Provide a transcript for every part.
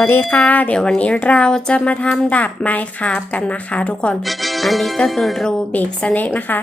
วัสดีค่ะ เดี๋ยววันนี้เราจะมาทำดาบไมค์ครับกันนะคะทุกคน อันนี้ก็คือรูบิกสเน็กนะคะ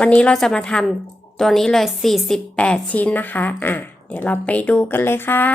วันนี้เราจะมาทำตัวนี้เลย 48 ชิ้นนะคะ อะ เดี๋ยวเราไปดูกันเลยค่ะ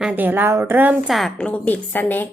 อะ เดี๋ยวเราเริ่มจากรูบิกสเน็ก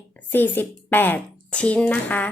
48 ชิ้นนะคะ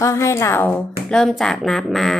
ก็ให้เราเริ่มจากนับมา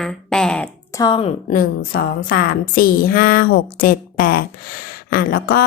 8 ช่อง 1 2 3 4 5 6 7 8 อะ แล้วก็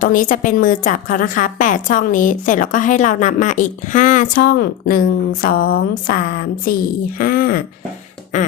ตรงนี้จะเป็นมือจับเขานะคะ 8 ช่องนี้ เสร็จแล้วก็ให้เรานับมาอีก 5 ช่อง 1 2 3 4 5อะ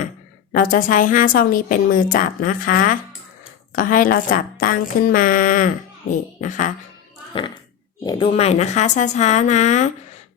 เราจะใช้ 5 ช่องนี้เป็นมือจับนะคะ ก็ให้เราจับตั้งขึ้นมา นี่นะคะอะเดี๋ยวดูใหม่นะคะช้าๆนะ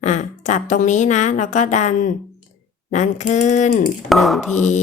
อะจับตรงนี้นะ แล้วก็ดัน ดันขึ้นหนึ่งที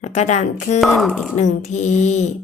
แล้วก็ดันขึ้นอีกหนึ่งที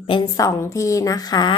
เป็นสองทีนะคะ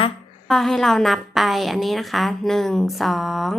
ก็ให้เรานับไปอันนี้นะคะหนึ่งสอง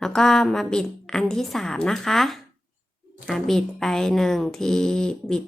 แล้วก็มาบิดอันที่สามนะคะอะบิดไปหนึ่งทีบิด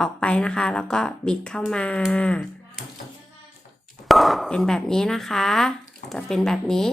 ออกไปนะคะ แล้วก็บิดเข้ามา เป็นแบบนี้นะคะ จะเป็นแบบนี้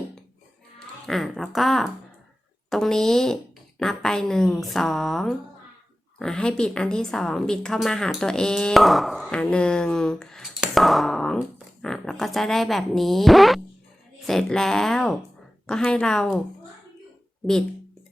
อะแล้วก็ตรงนี้นับไปหนึ่งสอง ให้บิดอันที่สองบิดเข้ามาหาตัวเองอ่หนึ่งสองอะแล้วก็จะได้แบบนี้ เสร็จแล้ว ก็ให้เราบิด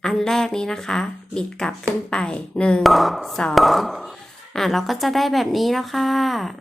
อันแรกนี้นะคะ บิดกลับขึ้นไปหนึ่งสองอะเราก็จะได้แบบนี้แล้วค่ะ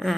อะ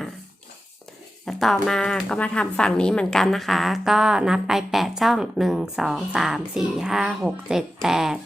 แล้วต่อมาก็มาทำฝั่งนี้เหมือนกันนะคะ ก็นับไปแปดช่องหนึ่งสองสามสี่ห้าหกเจ็ดแปด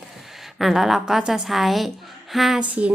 อะแล้วเราก็จะใช้ห้าชิ้น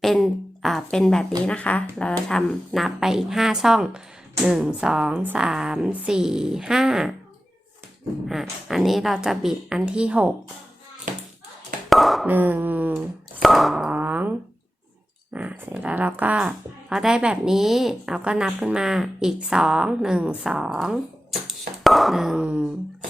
เป็นอ่าเป็นแบบนี้นะคะ เราจะทำนับไปอีกห้าช่องหนึ่งสองสามสี่ห้าอะอันนี้เราจะบิดอันที่หกหนึ่งสองอะเสร็จแล้วเราก็พอได้แบบนี้เราก็นับขึ้นมาอีกสองหนึ่งสองหนึ่ง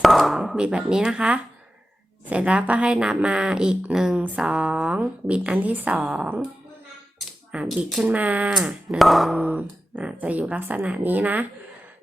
สองบิดแบบนี้นะคะ เสร็จแล้วก็ให้นับมาอีกหนึ่งสองบิดอันที่สองอะบิดขึ้นมาหนึ่งอ่าจะอยู่ลักษณะนี้นะ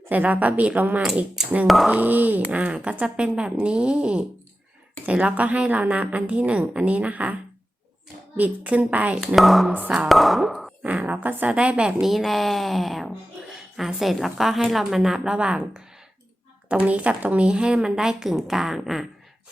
เสร็จแล้วก็บีดลงมาอีกหนึ่งที่อ่าก็จะเป็นแบบนี้ เสร็จแล้วก็ให้เรานับอันที่หนึ่งอันนี้นะคะ บิดขึ้นไปหนึ่งสองอ่าเราก็จะได้แบบนี้แล้วอ่าเสร็จแล้วก็ให้เรามานับระหว่าง ตรงนี้กับตรงนี้ให้มันได้กึ่งกลางอะ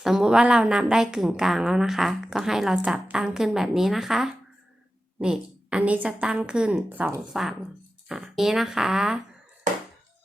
สมมุติว่าเรานับได้กึ่งกลางแล้วนะคะ ก็ให้เราจับตั้งขึ้นแบบนี้นะคะ นี่ อันนี้จะตั้งขึ้นสองฝั่งอะนี้นะคะ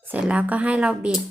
เสร็จแล้วก็ให้เราบิด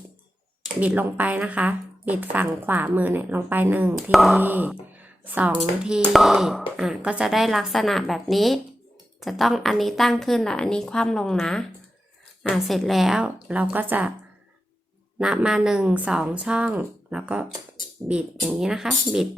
บิดลงไปนะคะ บิดฝั่งขวามือเนี่ยลงไปหนึ่งทีสองทีอะก็จะได้ลักษณะแบบนี้ จะต้องอันนี้ตั้งขึ้นแล้วอันนี้คว่ำลงนะ อะเสร็จแล้วเราก็จะ นับมาหนึ่งสองช่อง แล้วก็บิดอย่างนี้นะคะ บิด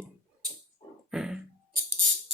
อะ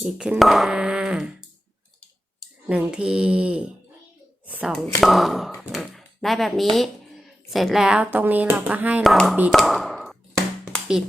บิดขึ้นมาหนึ่งทีสองทีอะได้แบบนี้เสร็จแล้วตรงนี้เราก็ให้เราบิดปิด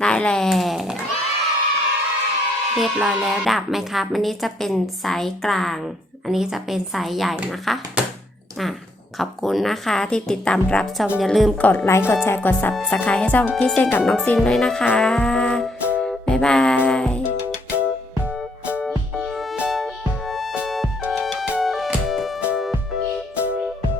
ได้แล้วเรียบร้อยแล้วดับไหมครับ อันนี้จะเป็นไซส์กลาง อันนี้จะเป็นไซส์ใหญ่นะคะ อะ ขอบคุณนะคะที่ติดตามรับชมอย่าลืมกดไลค์กดแชร์กดซับสไครต์ให้ช่องพี่เซนกับน้องซินด้วยนะคะ บ๊ายบาย